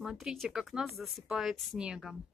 Смотрите, как нас засыпает снегом.